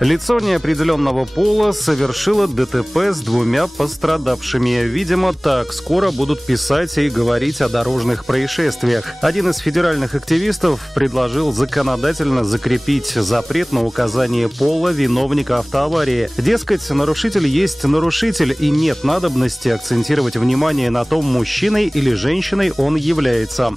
Лицо неопределенного пола совершило ДТП с двумя пострадавшими. Видимо, так скоро будут писать и говорить о дорожных происшествиях. Один из федеральных активистов предложил законодательно закрепить запрет на указание пола виновника автоаварии. Дескать, нарушитель есть нарушитель и нет надобности акцентировать внимание на том, мужчиной или женщиной он является.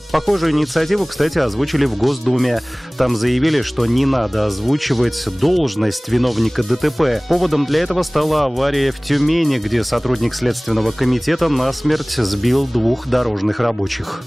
Похожую инициативу, кстати, озвучили в Госдуме. Там заявили, что не надо озвучивать должность виновника ДТП. Поводом для этого стала авария в Тюмени, где сотрудник Следственного комитета насмерть сбил двух дорожных рабочих.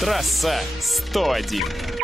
Трасса 101.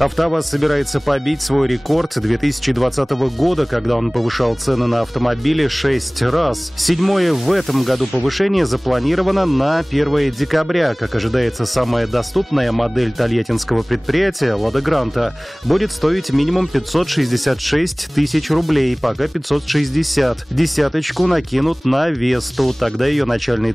АвтоВАЗ собирается побить свой рекорд 2020 года, когда он повышал цены на автомобили 6 раз. Седьмое в этом году повышение запланировано на 1 декабря. Как ожидается, самая доступная модель тольяттинского предприятия «Лада Гранта» будет стоить минимум 566 тысяч рублей, пока 560. Десяточку накинут на Весту, тогда ее начальный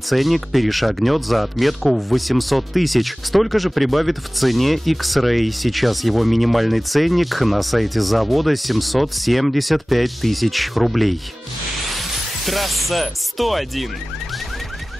ценник перешагнет за отметку в 800 тысяч. Столько же прибавит в цене X-Ray. Сейчас его его минимальный ценник на сайте завода 775 тысяч рублей. Трасса 101.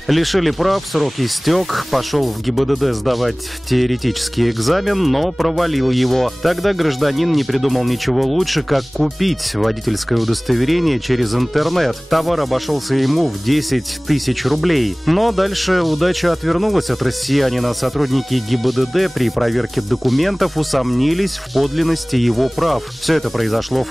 Лишили прав, срок истек, пошел в ГИБДД сдавать теоретический экзамен, но провалил его. Тогда гражданин не придумал ничего лучше, как купить водительское удостоверение через интернет. Товар обошелся ему в 10 тысяч рублей. Но дальше удача отвернулась от россиянина. Сотрудники ГИБДД при проверке документов усомнились в подлинности его прав. Все это произошло в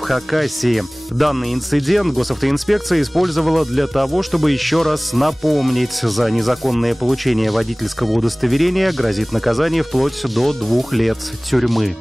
Хакасии. Данный инцидент госавтоинспекция использовала для того, чтобы еще раз напомнить за незаконное получение водительского удостоверения грозит наказание вплоть до двух лет тюрьмы.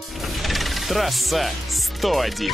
Трасса 101.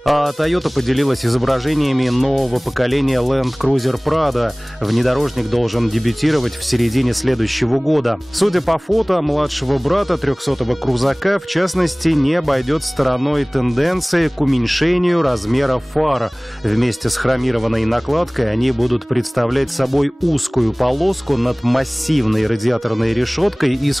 А Toyota поделилась изображениями нового поколения Land Cruiser Prado. Внедорожник должен дебютировать в середине следующего года. Судя по фото, младшего брата 300-го крузака, в частности, не обойдет стороной тенденции к уменьшению размера фар. Вместе с хромированной накладкой они будут представлять собой узкую полоску над массивной радиаторной решеткой из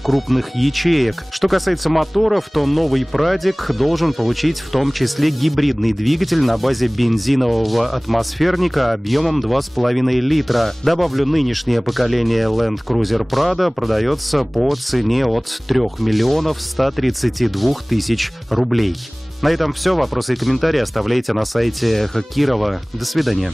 крупных ячеек. Что касается моторов, то новый Прадик должен получить в том числе гибридный двигатель на базе бензинового атмосферника объемом 2,5 литра. Добавлю, нынешнее поколение Land Cruiser Prado продается по цене от 3 миллионов 132 тысяч рублей. На этом все. Вопросы и комментарии оставляйте на сайте Хакирова. До свидания.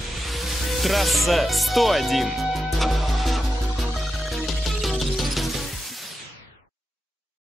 Трасса 101.